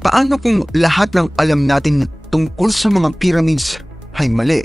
Paano kung lahat ng alam natin tungkol sa mga pyramids ay mali?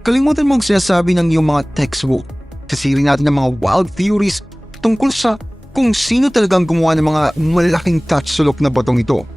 Kalimutan mong sinasabi ng iyong mga textbook. Sisirin natin ng mga wild theories tungkol sa kung sino talagang gumawa ng mga malaking touch-sulok na batong ito.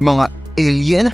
Mga alien,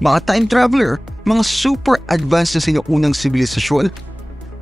mga time traveler, mga super advanced na sinuunang sibilisasyon.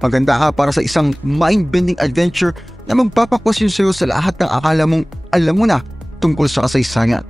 Maganda ka para sa isang mind-bending adventure na magpapakwestiyon sa'yo sa lahat ng akala mong alam mo na tungkol sa kasaysayan.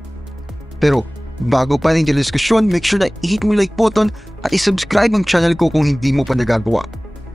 Pero bago pa rin yung diskusyon, make sure na i-hit mo like button at i-subscribe ang channel ko kung hindi mo pa nagagawa.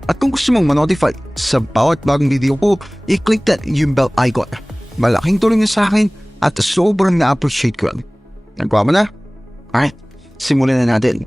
At kung gusto mong ma-notify sa bawat bagong video ko, i-click that yung bell icon. Malaking tulong yun sa akin at sobrang na-appreciate ko yan. Nagawa mo na? Alright, simulan na natin.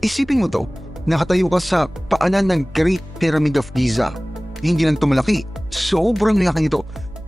Isipin mo to, nakatayo ka sa paanan ng Great Pyramid of Giza. Hindi lang ito malaki, sobrang laki nito.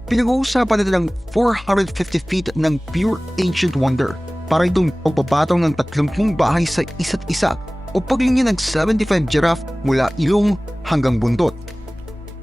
Pinag-uusapan natin ng 450 feet ng pure ancient wonder. Para itong pagpapatong ng 30 bahay sa isa't isa o paglinya ng 75 giraffe mula ilong hanggang buntot.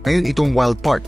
Ngayon itong wild part.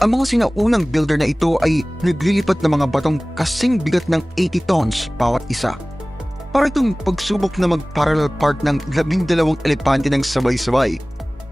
Ang mga sinaunang builder na ito ay naglilipat ng mga batong kasing bigat ng 80 tons bawat isa. Para itong pagsubok na mag-parallel part ng labing dalawang elepante ng sabay-sabay.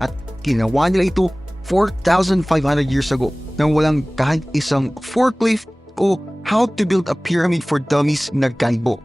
At ginawa nila ito 4,500 years ago nang walang kahit isang forklift o how to build a pyramid for dummies na guidebook.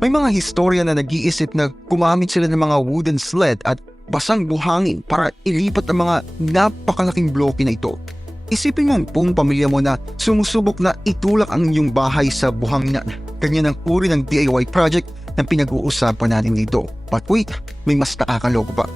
May mga historia na nag-iisip na gumamit sila ng mga wooden sled at basang buhangin para ilipat ang mga napakalaking bloke na ito. Isipin mo buong pamilya mo na sumusubok na itulak ang inyong bahay sa buhanginan. Ganyan ang uri ng DIY project na pinag-uusapan natin dito. But wait, may mas nakakaloko pa.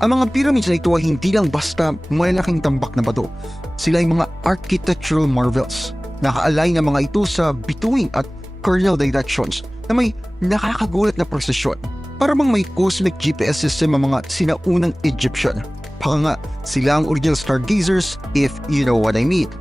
Ang mga pyramids na ito ay hindi lang basta malalaking tambak na bato. Sila ay mga architectural marvels. Nakaalay na mga ito sa bituin at cardinal directions na may nakakagulat na presisyon. Para bang may cosmic GPS system ang mga sinaunang Egyptian. Baka nga sila ang original stargazers if you know what I mean.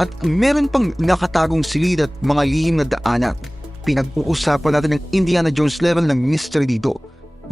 At meron pang nakatagong silid at mga lihim na daanan. Pinag-uusapan natin ng Indiana Jones level ng mystery dito.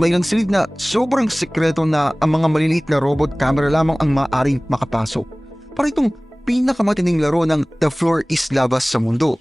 May ilang silid na sobrang sekreto na ang mga maliliit na robot camera lamang ang maaaring makapasok. Para itong pinakamatining laro ng The Floor is Lava sa mundo.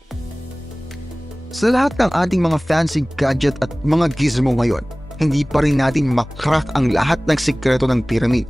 Sa lahat ng ating mga fancy gadget at mga gizmo ngayon, hindi pa rin natin makrack ang lahat ng sikreto ng pyramid.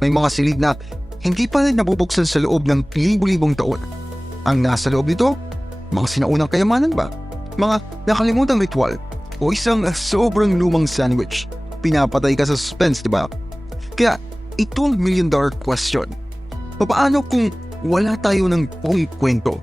May mga silid na hindi pa rin nabubuksan sa loob ng libu-libong taon. Ang nasa loob nito, mga sinaunang kayamanan ba? Mga nakalimutang ritual o isang sobrang lumang sandwich. Pinapatay ka sa suspense, di ba? Kaya ito ang million dollar question. Paano kung wala tayo ng buong kwento?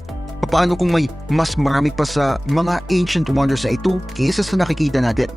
Paano kung may mas marami pa sa mga ancient wonders na ito kaysa sa nakikita natin?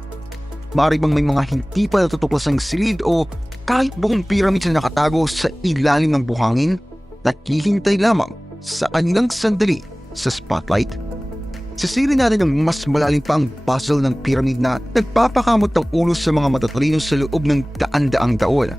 Maaari bang may mga hindi pa natutuklasang silid o kahit buong pyramids na nakatago sa ilalim ng buhangin? Naghihintay lamang sa kanilang sandali sa spotlight? Sisirin natin ang mas malalim pa ang puzzle ng pyramid na nagpapakamot ng ulo sa mga matatalino sa loob ng daan-daang taon.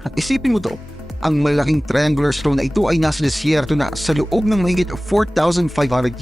At isipin mo to, ang malaking triangular stone na ito ay nasa desierto na sa loob ng mahigit 4,500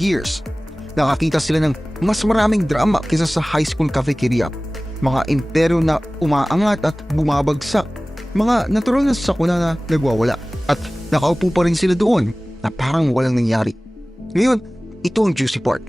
years. Nakakita sila ng mas maraming drama kaysa sa high school cafeteria. Mga imperyo na umaangat at bumabagsak. Mga natural na sakuna na nagwawala. At nakaupo pa rin sila doon na parang walang nangyari. Ngayon, ito ang juicy part.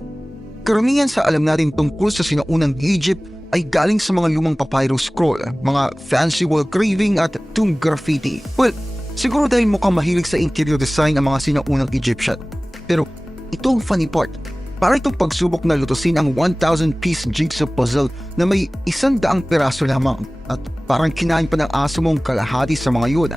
Karamihan sa alam natin tungkol sa sinaunang Egypt ay galing sa mga lumang papyrus scroll, mga fancy wall carving at tomb graffiti. Well, siguro dahil mukhang mahilig sa interior design ang mga sinaunang Egyptian. Pero ito ang funny part. Para itong pagsubok na lutusin ang 1,000-piece jigsaw puzzle na may isang daang piraso lamang at parang kinain pa ng aso mong kalahati sa mga yun.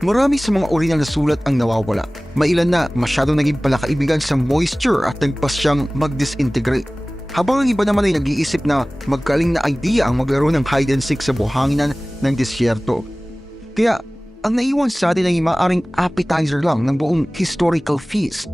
Marami sa mga original na sulat ang nawawala. May ilan na masyadong naging palakaibigan sa moisture at nagpas siyang mag-disintegrate. Habang ang iba naman ay nag-iisip na magkaling na idea ang maglaro ng hide and seek sa buhanginan ng disyerto. Kaya ang naiwan sa atin ay maaring appetizer lang ng buong historical feast.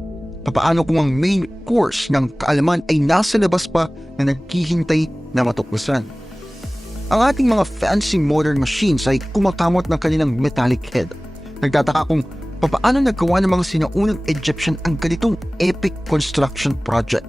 Papaano kung ang main course ng kaalaman ay nasa labas pa na naghihintay na matuklasan? Ang ating mga fancy modern machines ay kumakamot ng kanilang metallic head. Nagtataka kung papaano naggawa ng mga sinaunang Egyptian ang ganitong epic construction project.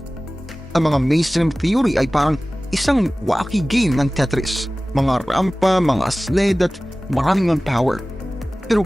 Ang mga mainstream theory ay parang isang wacky game ng Tetris. Mga rampa, mga sled at maraming manpower. Pero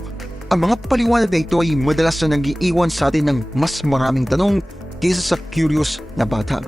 ang mga paliwanag na ito ay madalas na nag-iiwan sa atin ng mas maraming tanong kaysa sa curious na bata.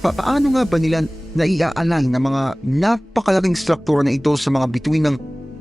Pa- paano nga ba nila naiaalay na mga napakalaking struktura na ito sa mga bituin ng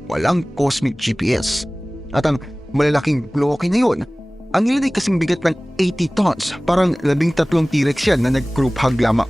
walang cosmic GPS? At ang malalaking bloke na yun, ang ilan ay kasing bigat ng 80 tons, parang labing tatlong T-Rex yan na nag-group hug lamang.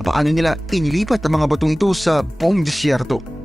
Paano nila inilipat ang mga batong ito sa buong disyerto?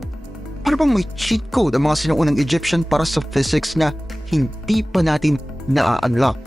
Para bang may cheat code ang mga sinuunang Egyptian para sa physics na hindi pa natin na-unlock?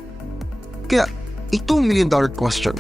Kaya ito ang million dollar question.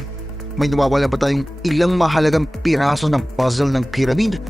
May nawawala ba tayong ilang mahalagang piraso ng puzzle ng pyramid?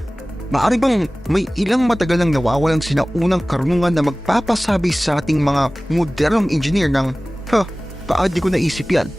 Maari bang may ilang matagal nang nawawalang sinaunang karunungan na magpapasabi sa ating mga modernong engineer ng, ha, paad di ko naisip yan?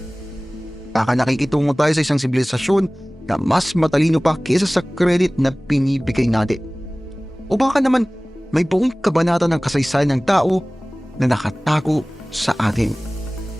Baka nakikitungo tayo sa isang sibilisasyon na mas matalino pa kaysa sa credit na pinibigay natin. O baka naman may buong kabanata ng kasaysayan ng tao na nakatago sa atin.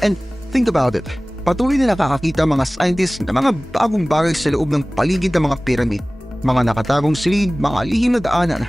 And think about it, patuloy na nakakakita mga scientists ng mga bagong bagay sa loob ng paligid ng mga pyramid. Mga nakatagong silid, mga lihim na daanan.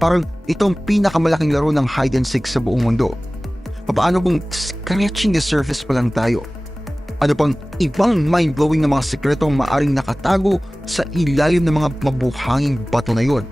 Parang itong pinakamalaking laro ng hide and seek sa buong mundo. Paano kung scratching the surface pa lang tayo? Ano pang ibang mind-blowing na mga sekretong maaring nakatago sa ilalim ng mga mabuhanging bato na yon?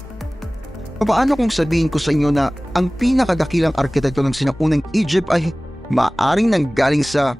Paano kung sabihin ko sa inyo na ang pinakadakilang arkitekto ng sinaunang Egypt ay maaring nanggaling sa,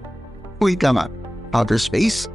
wait lang ah, outer space?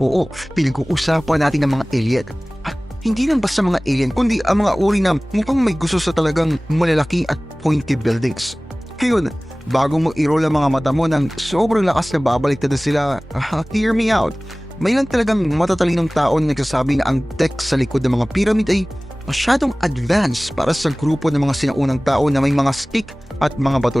Oo, pinag-uusapan natin ng mga alien. At hindi lang basta mga alien, kundi ang mga uri na mukhang may gusto sa talagang malalaki at pointy buildings. Ngayon, bago mo i-roll ang mga mata mo ng sobrang lakas na babalik na sila, ah, hear me out. May lang talagang matatalinong tao na nagsasabi na ang tech sa likod ng mga pyramid ay masyadong advanced para sa grupo ng mga sinaunang tao na may mga stick at mga bato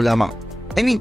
lamang. I mean,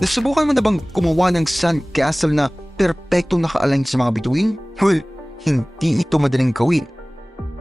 nasubukan mo na bang gumawa ng sand castle na perpektong naka-align sa mga bituin? Well, hindi ito madaling gawin.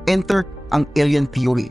Enter ang alien theory.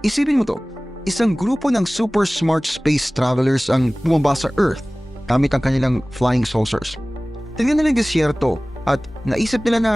Isipin mo to, isang grupo ng super smart space travelers ang bumaba sa Earth gamit ang kanilang flying saucers. Tingnan nila yung disyerto at naisip nila na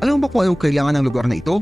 alam mo ba kung anong kailangan ng lugar na ito?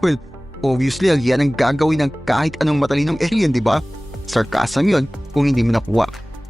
Well, obviously yan ang gagawin ng kahit anong matalinong alien, di ba? Sarcasm yun kung hindi mo nakuha.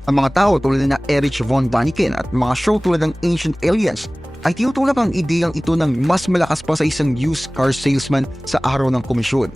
Ang mga tao tulad na Erich von Daniken at mga show tulad ng Ancient Aliens ay tinutulak ang ideyang ito ng mas malakas pa sa isang used car salesman sa araw ng komisyon.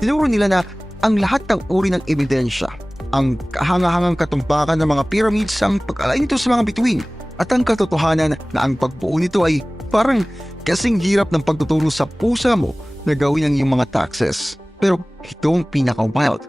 Tinuro nila na ang lahat ng uri ng ebidensya, ang kahangahangang katumpakan ng mga pyramids ang pag-alay nito sa mga bituin at ang katotohanan na ang pagbuo nito ay parang kasing hirap ng pagtuturo sa pusa mo na gawin ang iyong mga taxes. Pero ito ang pinaka-wild.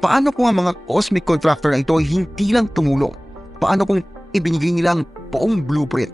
Paano kung ang mga cosmic contractor na ito ay hindi lang tumulong? Paano kung ibinigay nila ang buong blueprint?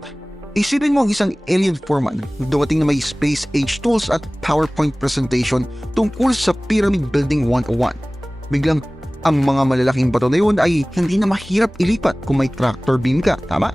Isipin mo ang isang alien foreman dumating na may space age tools at PowerPoint presentation tungkol sa Pyramid Building 101. Biglang ang mga malalaking bato na yun ay hindi na mahirap ilipat kung may tractor beam ka, tama?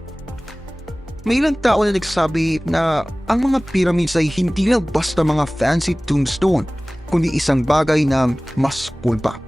May ilang tao na nagsabi na ang mga pyramids ay hindi lang basta mga fancy tombstone, kundi isang bagay na mas cool pa.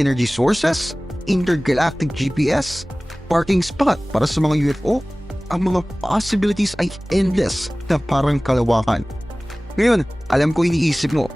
Energy sources, intergalactic GPS, parking spot para sa mga UFO, ang mga possibilities ay endless na parang kalawakan. Ngayon, alam ko iniisip mo,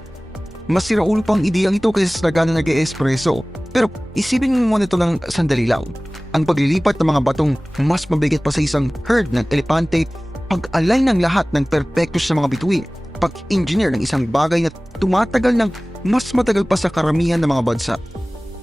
mas siraulo pang ideyang ito kaysa sa nagana nag-espresso. Pero isipin mo muna ito ng sandali lang. Ang paglilipat ng mga batong mas mabigat pa sa isang herd ng elepante, pag-align ng lahat ng perpekto sa mga bituin, pag-engineer ng isang bagay na tumatagal ng mas matagal pa sa karamihan ng mga bansa.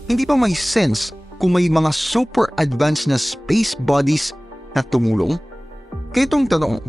Hindi pa may sense kung may mga super advanced na space bodies na tumulong? Kaya itong tanong,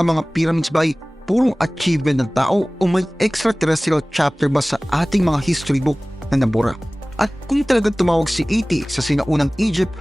ang mga pyramids ba ay purong achievement ng tao o may extraterrestrial chapter ba sa ating mga history book na nabura? At kung talagang tumawag si E.T. sa sinaunang Egypt,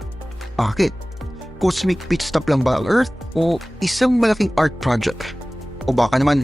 bakit? Cosmic pit stop lang ba ang Earth o isang malaking art project? O baka naman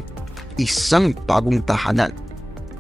isang bagong tahanan?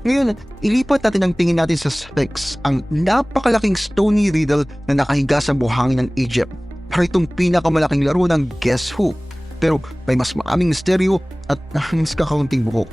Ngayon, ilipat natin ang tingin natin sa Sphinx, ang napakalaking stony riddle na nakahiga sa buhangin ng Egypt. Para itong pinakamalaking laro ng Guess Who. Pero may mas maraming misteryo at mas kakaunting buhok.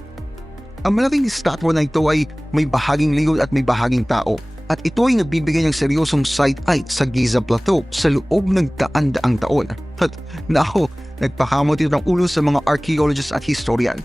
Ang malaking statwa na ito ay may bahaging lingkod at may bahaging tao. At ito ay nagbibigay ng seryosong side-eye sa Giza Plateau sa loob ng daan-daang taon. At nako, nagpakamot ito ng ulo sa mga archaeologists at historian.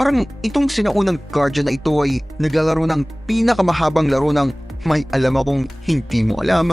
Parang itong sinaunang guardian na ito ay naglalaro ng pinakamahabang laro ng may alam akong hindi mo alam.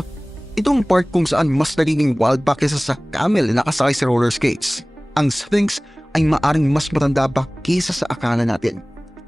Itong part kung saan mas nagiging wild pa kesa sa camel na nakasakay sa roller skates. Ang Sphinx ay maaring mas matanda pa kaysa sa akala natin.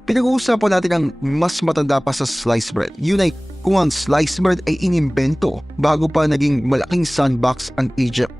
Pinag-uusapan natin ang mas matanda pa sa sliced bread. Yun ay kung ang sliced bread ay inimbento bago pa naging malaking sandbox ang Egypt.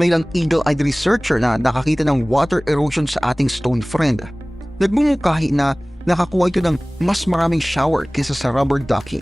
May ilang eagle-eyed researcher na nakakita ng water erosion sa ating stone friend. Nagbumukahi na nakakuha ito ng mas maraming shower kaysa sa rubber ducky.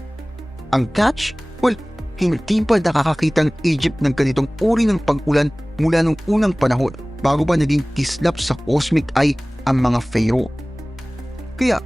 Ang catch? Well, hindi pa nakakakita ang Egypt ng ganitong uri ng pag-ulan mula nung unang panahon bago pa naging kislap sa cosmic eye ang mga pharaoh. Kaya,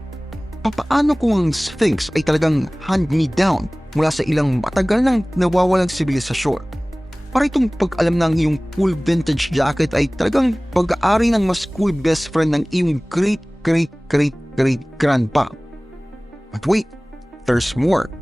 papaano kung ang Sphinx ay talagang hand-me-down mula sa ilang matagal nang nawawalang sibilisasyon? Para itong pag-alam ng iyong cool vintage jacket ay talagang pag-aari ng mas cool best friend ng iyong great great great great grandpa. But wait, there's more.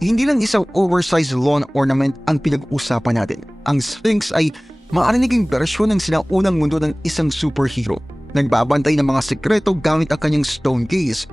Hindi lang isang oversized lawn ornament ang pinag-usapan natin. Ang Sphinx ay maaaring naging bersyon ng sinaunang mundo ng isang superhero. Nagbabantay ng mga sekreto gamit ang kanyang stone gaze.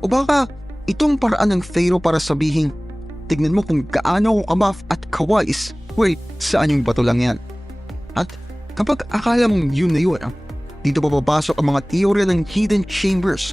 O baka itong paraan ng Pharaoh para sabihin, tignan mo kung gaano ako kabaf at kawais. Wait, saan yung bato lang yan? At kapag akala mong yun na yun, dito pa papasok ang mga teorya ng hidden chambers.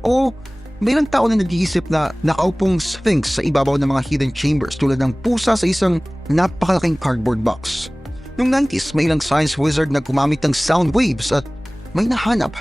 O mayroong tao na nag-iisip na nakaupong sphinx sa ibabaw ng mga hidden chambers tulad ng pusa sa isang napakalaking cardboard box. Noong 90s, may ilang science wizard na gumamit ng sound waves at may nahanap.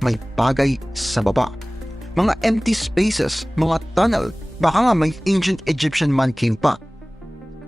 May bagay sa baba. Mga empty spaces, mga tunnel, baka nga may ancient Egyptian man cave pa.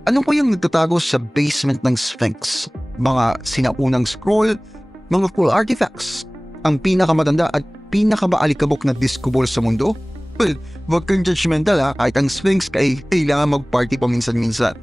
Ano pa yung nagtatago sa basement ng Sphinx? Mga sinaunang scroll, mga cool artifacts, ang pinakamatanda at pinakamaalikabok na discover sa mundo? Well, wag kang judgmental ha, kahit ang Sphinx kay kailangan mag-party paminsan-minsan.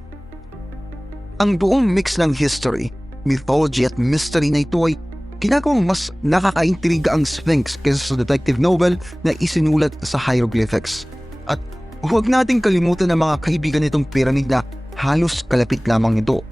Ang buong mix ng history, mythology at mystery na ito ay ginagawang mas nakakaintriga ang Sphinx kaysa sa detective novel na isinulat sa hieroglyphics. At huwag nating kalimutan ang mga kaibigan nitong pyramid na halos kalapit lamang ito.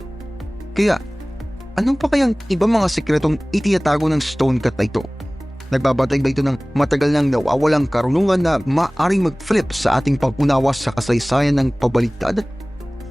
Kaya, anong pa kayang ibang mga sikretong itiyatago ng stone cut na ito? Nagbabatay ba ito ng matagal nang nawawalang karunungan na maaring mag-flip sa ating pag-unawa sa kasaysayan ng pabaliktad?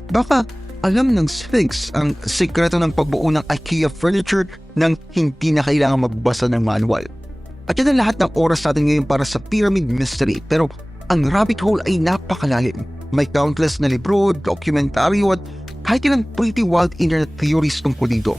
Baka alam ng Sphinx ang sikreto ng pagbuo ng IKEA furniture nang hindi na kailangan magbasa ng manual. At yan ang lahat ng oras natin ngayon para sa Pyramid Mystery pero ang rabbit hole ay napakalalim. May countless na libro, dokumentaryo at kahit ilang pretty wild internet theories tungkol dito.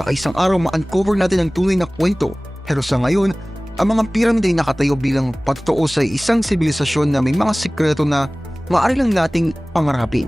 Baka isang araw ma-uncover natin ang tunay na kwento pero sa ngayon, ang mga pyramid ay nakatayo bilang patotoo sa isang sibilisasyon na may mga sikreto na maaari lang nating pangarapin.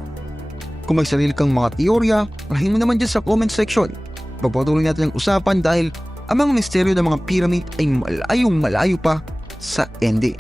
Kung may sarili kang mga teorya, rahin mo naman dyan sa comment section. Papatuloy natin ang usapan dahil ang mga misteryo ng mga pyramid ay malayong malayo pa sa ending.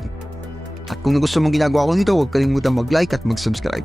At kung gusto mong ginagawa ko nito, huwag kalimutan mag-like at mag-subscribe.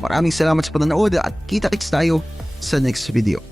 Maraming salamat sa panonood at kita-kits tayo sa next video.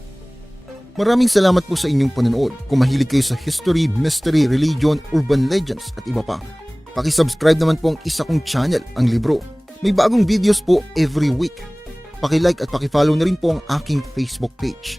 Maraming salamat po sa inyong panonood. Kung mahilig kayo sa history, mystery, religion, urban legends at iba pa, pakisubscribe naman po ang isa kong channel, ang Libro. May bagong videos po every week. Pakilike at pakifollow na rin po ang aking Facebook page.